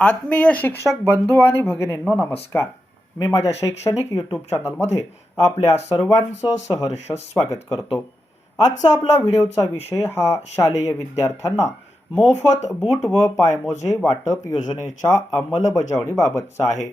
आत्मीय शिक्षक बंधू आणि भगिनींनो नमस्कार. मी माझ्या शैक्षणिक यूट्यूब चॅनलमध्ये आपल्या सर्वांचं सहर्ष स्वागत करतो. आजचा आपला व्हिडिओचा विषय हा शालेय विद्यार्थ्यांना मोफत बूट व पायमोजे वाटप योजनेच्या अंमलबजावणीबाबतचा आहे.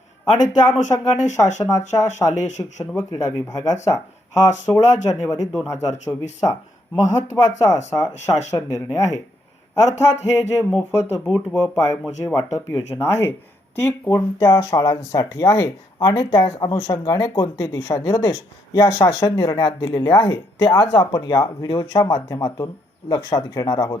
आणि त्या अनुषंगाने शासनाच्या शालेय शिक्षण व क्रीडा विभागाचा हा सोळा जानेवारी दोन हजार चोवीसचा महत्त्वाचा असा शासन निर्णय आहे. अर्थात हे जे मोफत बूट व पायमोजे वाटप योजना आहे ती कोणत्या शाळांसाठी आहे आणि त्या अनुषंगाने कोणते दिशानिर्देश या शासन निर्णयात दिलेले आहे ते आज आपण या व्हिडिओच्या माध्यमातून लक्षात घेणार आहोत.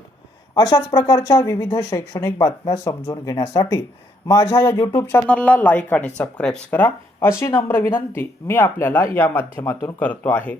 अशाच प्रकारच्या विविध शैक्षणिक बातम्या समजून घेण्यासाठी माझ्या या यूट्यूब चॅनलला लाईक आणि सबस्क्राईब्स करा अशी नम्र विनंती मी आपल्याला या माध्यमातून करतो आहे.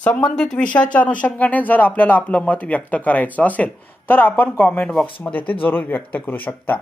संबंधित विषयाच्या अनुषंगाने जर आपल्याला आपलं मत व्यक्त करायचं असेल तर आपण कॉमेंट बॉक्समध्ये ते जरूर व्यक्त करू शकता.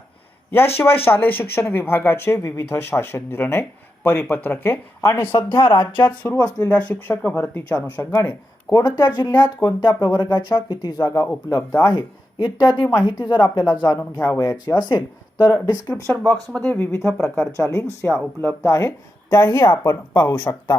याशिवाय शालेय शिक्षण विभागाचे विविध शासन निर्णय परिपत्रके आणि सध्या राज्यात सुरू असलेल्या शिक्षक भरतीच्या अनुषंगाने कोणत्या जिल्ह्यात कोणत्या प्रवर्गाच्या किती जागा उपलब्ध आहे इत्यादी माहिती जर आपल्याला जाणून घ्यावयाची असेल तर डिस्क्रिप्शन बॉक्समध्ये विविध प्रकारच्या लिंक्स या उपलब्ध आहेत त्याही आपण पाहू शकता.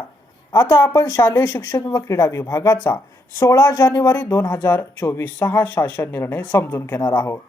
आता आपण शालेय शिक्षण व क्रीडा विभागाचा सोळा जानेवारी दोन हजार चोवीस सहा शासन निर्णय समजून घेणार आहोत.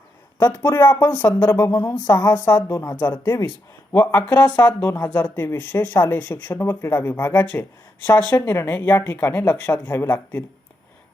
तत्पूर्वी आपण संदर्भ म्हणून सहा सात दोन हजार तेवीस व अकरा सात दोन हजार तेवीसचे शालेय शिक्षण व क्रीडा विभागाचे शासन निर्णय या ठिकाणी लक्षात घ्यावे लागतील.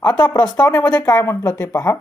आता प्रस्तावनेमध्ये काय म्हटलं ते पहा.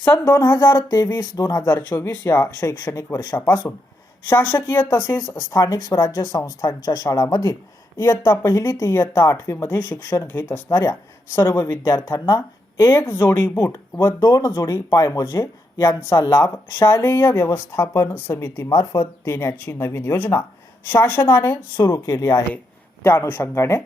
सन दोन हजार तेवीस दोन हजार चोवीस या शैक्षणिक वर्षापासून शासकीय तसेच स्थानिक स्वराज्य संस्थांच्या शाळांमधील इयत्ता पहिली ते इयत्ता आठवीमध्ये शिक्षण घेत असणाऱ्या सर्व विद्यार्थ्यांना एक जोडी बूट व दोन जोडी पायमोजे यांचा लाभ शालेय व्यवस्थापन समितीमार्फत देण्याची नवीन योजना शासनाने सुरू केली आहे. त्या अनुषंगाने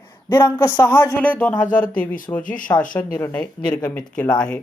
दिनांक सहा जुलै दोन हजार तेवीस रोजी शासन निर्णय निर्गमित केला आहे.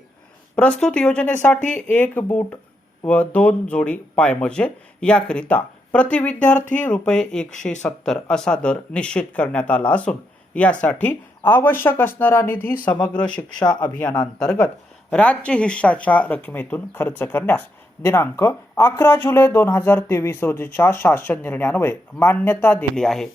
प्रस्तुत योजनेसाठी एक बूट व दोन जोडी पायमोजे याकरिता प्रति विद्यार्थी रुपये एकशे सत्तर असा दर निश्चित करण्यात आला असून यासाठी आवश्यक असणारा निधी समग्र शिक्षा अभियानांतर्गत राज्य हिश्शाच्या रकमेतून खर्च करण्यास दिनांक अकरा जुलै दोन हजार तेवीस रोजीच्या शासन निर्णयान्वये मान्यता दिली आहे.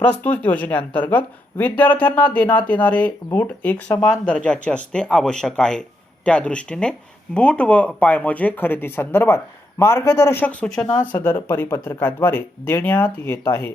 प्रस्तुत योजनेअंतर्गत विद्यार्थ्यांना देण्यात येणारे बूट एकसमान दर्जाचे असणे आवश्यक आहे. त्या दृष्टीने बूट व पायमोजे खरेदी संदर्भात मार्गदर्शक सूचना सदर परिपत्रकाद्वारे देण्यात येत आहे.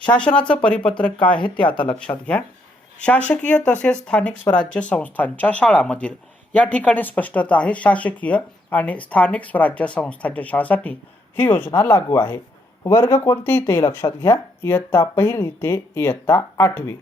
शासनाचं परिपत्रक काय आहे ते आता लक्षात घ्या. शासकीय तसेच स्थानिक स्वराज्य संस्थांच्या शाळामधील. या ठिकाणी स्पष्टता आहे शासकीय आणि स्थानिक स्वराज्य संस्थांच्या शाळासाठी ही योजना लागू आहे. वर्ग कोणतेही ते लक्षात घ्या. इयत्ता पहिली ते इयत्ता आठवी.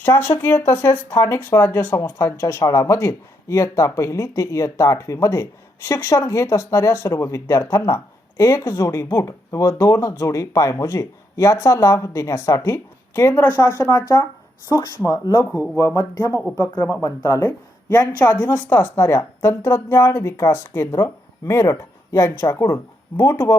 शासकीय तसेच स्थानिक स्वराज्य संस्थांच्या शाळांमधील इयत्ता पहिली ते इयत्ता आठवीमध्ये शिक्षण घेत असणाऱ्या सर्व विद्यार्थ्यांना एक जोडी बूट व दोन जोडी पायमोजे याचा लाभ देण्यासाठी केंद्र शासनाच्या सूक्ष्म लघु व मध्यम उपक्रम मंत्रालय यांच्या अधीनस्थ असणाऱ्या तंत्रज्ञान विकास केंद्र मेरठ यांच्याकडून बूट व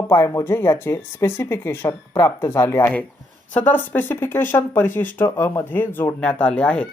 पायमोजे याचे स्पेसिफिकेशन प्राप्त झाले आहे. सदर स्पेसिफिकेशन परिशिष्ट अ मध्ये जोडण्यात आले आहेत.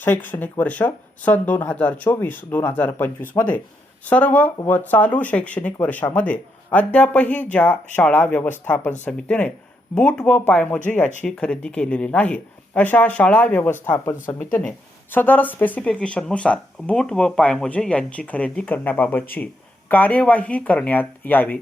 शैक्षणिक वर्ष सन दोन हजार चोवीस दोन हजार पंचवीसमध्ये सर्व व चालू शैक्षणिक वर्षामध्ये अद्यापही ज्या शाळा व्यवस्थापन समितीने बूट व पायमोजे याची खरेदी केलेली नाही अशा शाळा व्यवस्थापन समितीने सदर स्पेसिफिकेशननुसार बूट व पायमोजे यांची खरेदी करण्याबाबतची कार्यवाही करण्यात यावी.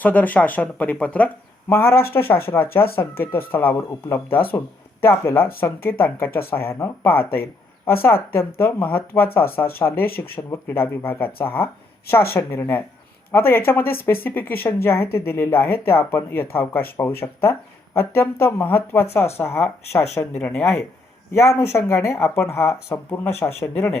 सदर शासन परिपत्रक महाराष्ट्र शासनाच्या संकेतस्थळावर उपलब्ध असून ते आपल्याला संकेतांकाच्या सहाय्यानं पाहता येईल. असा अत्यंत महत्त्वाचा असा शालेय शिक्षण व क्रीडा विभागाचा हा शासन निर्णय. आहे आता याच्यामध्ये स्पेसिफिकेशन जे आहे ते दिलेले आहे ते आपण यथावकाश पाहू शकता. अत्यंत महत्त्वाचा असा हा शासन निर्णय आहे. या अनुषंगाने आपण हा संपूर्ण शासन निर्णय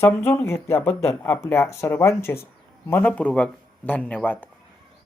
समजून घेतल्याबद्दल आपल्या सर्वांचेच मनपूर्वक धन्यवाद.